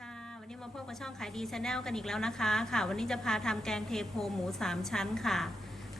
ค่ะวันนี้มาพบกับช่องขายดีชาแนลกันอีกแล้วนะคะ ค่ะ วันนี้จะพาทำแกงเทโพหมูสามชั้นค่ะ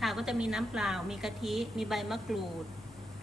ค่ะก็จะมีน้ำเปล่า มีกะทิ มีใบมะกรูด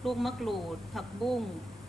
ลูกมะกรูด ผักบุ้ง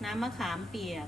น้ำมะขามเปียก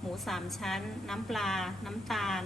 หมูสามชั้น น้ำปลา น้ำตาล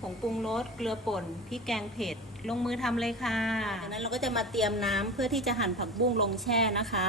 ผงปรุงรส เกลือป่น พริกแกงเผ็ด ลงมือทำเลยค่ะจากนั้นเราก็จะมาเตรียมน้ำเพื่อที่จะหั่นผักบุ้งลงแช่นะคะ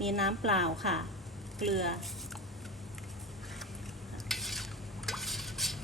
มีน้ำเปล่าค่ะ เกลือ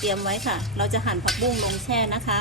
ตรียมไว้ค่ะ เราจะหั่นผักบุ้งลงแช่นะคะ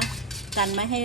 กันไม่ให้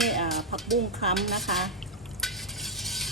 ผักบุ้งคล้ำนะคะ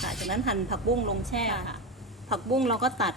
ค่ะจากนั้นหั่นผักบุ้งลงแช่ค่ะ ผักบุ้งเราก็ตัด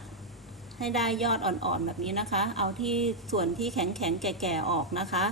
ให้ได้ยอดอ่อนๆแบบนี้นะคะ เอาที่ส่วนที่แข็งๆแก่ๆออกนะคะ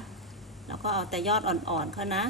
แล้วก็เอาแต่ยอดอ่อนๆเขานะ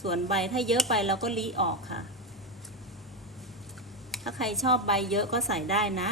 ส่วนใบถ้าเยอะไปเราก็ลีออกค่ะ ถ้าใครชอบใบเยอะก็ใส่ได้นะ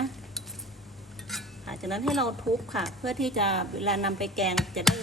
จากนั้นให้เราทุบค่ะ เพื่อที่จะเวลานำไปแกงจะได้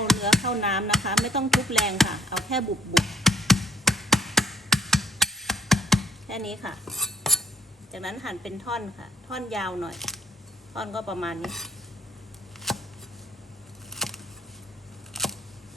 เข้าเนื้อเข้าน้ำนะคะ ไม่ต้องทุบแรงค่ะ เอาแค่บุบบุบแค่นี้ค่ะ จากนั้นหั่นเป็นท่อนค่ะ ท่อนยาวหน่อย ท่อนก็ประมาณนี้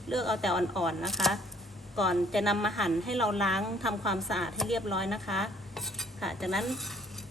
เลือกเอาแต่อ่อนๆนะคะ ก่อนจะนำมาหั่นให้เราล้างทำความสะอาดให้เรียบร้อยนะคะ ค่ะ จากนั้น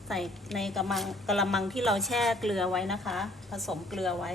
ใส่ในกระมังกระมังที่เราแช่เกลือไว้นะคะ ผสมเกลือไว้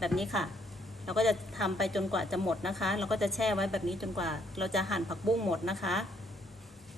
แบบนี้ค่ะ เราก็จะทำไปจนกว่าจะหมดนะคะ เราก็จะแช่ไว้แบบนี้จนกว่า เราจะหั่นผักบุ้งหมดนะคะ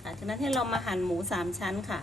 ค่ะจากนั้นให้เรามาหั่นหมูสามชั้นค่ะ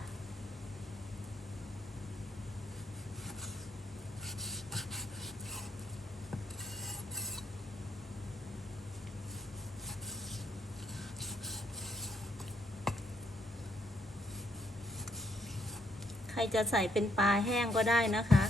ใครจะใส่เป็นปลาแห้งก็ได้นะคะ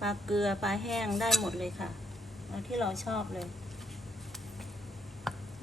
ปลาเกลือปลาแห้งได้หมดเลยค่ะเอาที่เราชอบเลย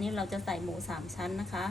นี่เราจะใส่หมูสามชั้นนะคะ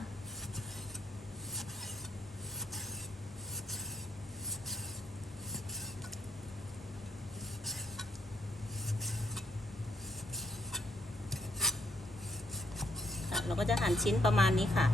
เราก็จะหั่นชิ้นประมาณนี้ค่ะ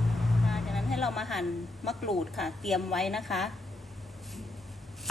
จากนั้นให้เรามาหั่นมะกรูดค่ะ เตรียมไว้นะคะ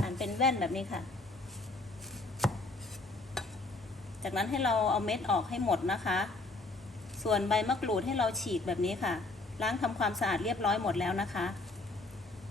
หั่นเป็นแว่นแบบนี้ค่ะ จากนั้นให้เราเอาเม็ดออกให้หมดนะคะ ส่วนใบมะกรูดให้เราฉีกแบบนี้ค่ะ ล้างทำความสะอาดเรียบร้อยหมดแล้วนะคะ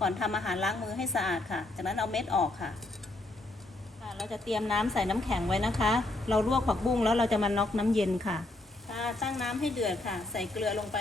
ก่อนทำอาหารล้างมือให้สะอาดค่ะ จากนั้นเอาเม็ดออกค่ะค่ะ เราจะเตรียมน้ำใส่น้ำแข็งไว้นะคะ เราลวกผักบุ้งแล้วเราจะมาน็อกน้ำเย็นค่ะค่ะตั้งน้ำให้เดือดค่ะ ใส่เกลือลงไป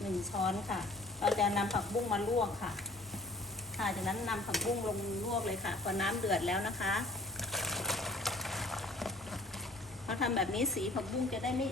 หนึ่งช้อนค่ะ เราจะนำผักบุ้งมาลวกค่ะ ค่ะ จากนั้นนำผักบุ้งลงลวกเลยค่ะพอน้ำเดือดแล้วนะคะ เราทำแบบนี้สีผักบุ้งจะได้ไม่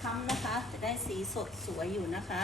ค้ำนะคะ จะได้สีสดสวยอยู่นะคะ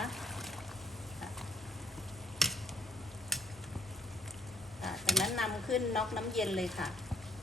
จากนั้นนำขึ้นน็อกน้ำเย็นเลยค่ะ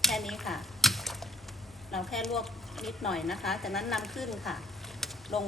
แค่นี้ค่ะ เราแค่ลวกนิดหน่อยนะคะ จากนั้นนำขึ้นค่ะ ลง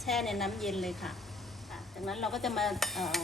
แช่ในน้ำเย็นเลยค่ะ จากนั้นเราก็จะมาเอ่อ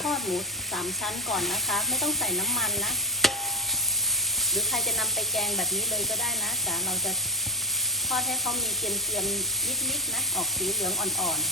ทอดหมูสามชั้นก่อนนะคะ ไม่ต้องใส่น้ำมันนะ รือใครจะนำไปแกงแบบนี้เลยก็ได้นะแต่เราจะทอดให้เขามีเกรียมๆนิดๆนะ ออกสีเหลืองอ่อนๆ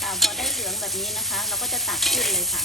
ค่ะพอได้เหลืองแบบนี้นะคะ เราก็จะตักขึ้นเลยค่ะ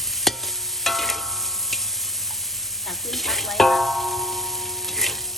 ตักขึ้นพักไว้ค่ะ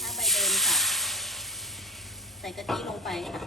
ถ้าใบเดินค่ะ ใส่กะทิลงไปค่ะ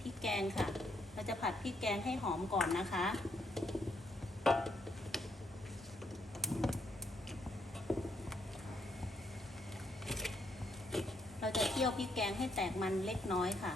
พริกแกงค่ะ เราจะผัดพริกแกงให้หอมก่อนนะคะ เราจะเคี่ยวพริกแกงให้แตกมันเล็กน้อยค่ะ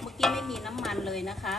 เมื่อกี้ไม่มีน้ำมันเลยนะคะ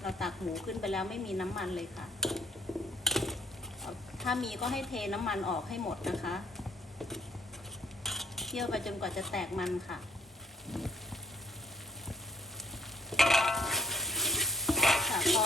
เราตักหมูขึ้นไปแล้วไม่มีน้ำมันเลยค่ะ ถ้ามีก็ให้เทน้ำมันออกให้หมดนะคะ เคี่ยวไปจนกว่าจะแตกมันค่ะ ค่ะพอ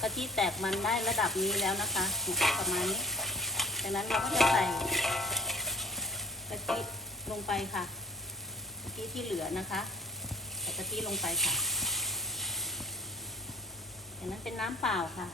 กะทิแตกมันได้ระดับนี้แล้วนะคะประมาณนี้ จากนั้นเราก็จะใส่กะทิลงไปค่ะกะทิที่เหลือนะคะใส่กะทิลงไปค่ะจากนั้นเป็นน้ำเปล่าค่ะ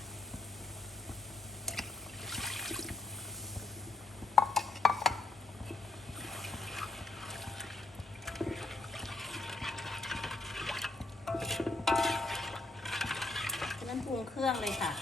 ปรุงเครื่องเลยค่ะ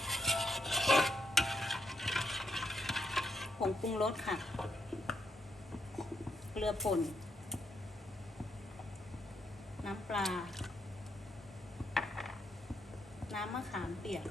ผงปรุงรสค่ะ เกลือป่น น้ำปลา น้ำมะขามเปียก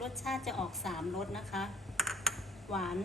รสชาติจะออกสามรสนะคะ หวาน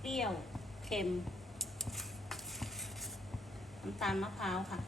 เปรี้ยว เค็ม น้ำตาลมะพร้าวค่ะ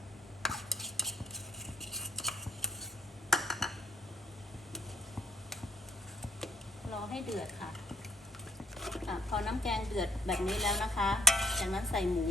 รอให้เดือดค่ะ อพอน้ำแกงเดือดแบบนี้แล้วนะคะ จากนั้นใส่หมู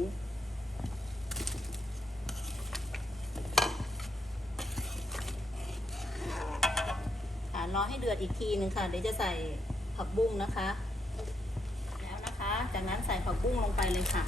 ค่ะรอให้เดือดอีกทีหนึ่งค่ะ เดี๋ยวจะใส่ผักบุ้งนะคะ แล้วนะคะ จากนั้นใส่ผักบุ้งลงไปเลยค่ะ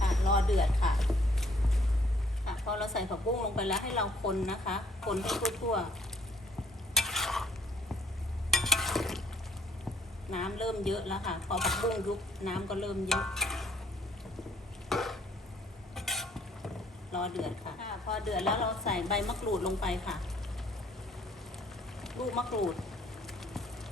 ค่ะรอเดือดค่ะ เราใส่ผักบุ้งลงไปแล้วให้เราคนนะคะ คนให้ทั่วๆน้ำเริ่มเยอะแล้วค่ะ พอผักบุ้งยุบน้ำก็เริ่มเยอะ รอเดือดค่ะค่ะพอเดือดแล้วเราใส่ใบมะกรูดลงไปค่ะ ลูกมะกรูด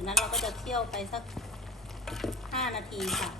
จากนั้นเราก็จะเคี่ยวไปสักห้านาทีค่ะ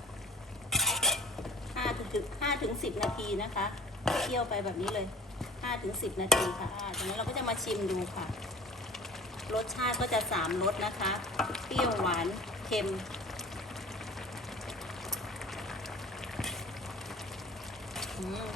ห้าถึงห้าถึงสิบนาทีนะคะ เคี่ยวไปแบบนี้เลยห้าถึงสิบนาทีค่ะอ่าจากนั้นเราก็จะมาชิมดูค่ะ รสชาติก็จะสามรสนะคะ เปรี้ยวหวาน เค็ม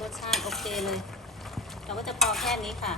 รสชาติโอเคเลย เราก็จะพอแค่นี้ค่ะ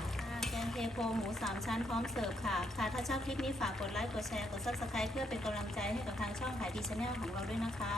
เทโพหมูสามชั้นพร้อมเสิร์ฟค่ะ ค่ะ ถ้าชอบคลิปนี้ฝากกดไลค์กดแชร์กดซับสไครต์เพื่อเป็นกำลังใจให้กับทางช่องขายดีชาแนลของเราด้วยนะคะ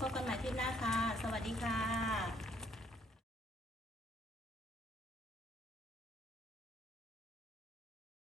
พบกันใหม่คลิปหน้าค่ะ สวัสดีค่ะ